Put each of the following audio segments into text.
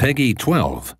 Peggy 12.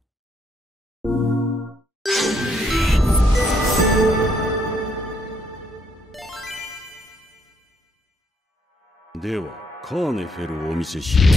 ではカーネフェルをお見せしよう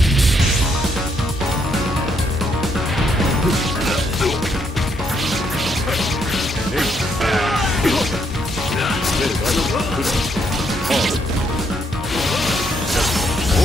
こ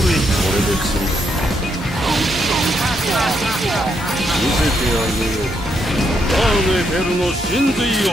れで釣り てあげようカーネフェルの真髄を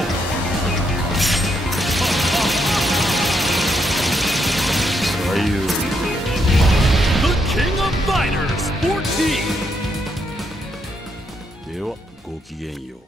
左右 The King of Fighters 14. ではごきげんよ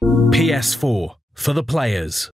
う PS4 for the players.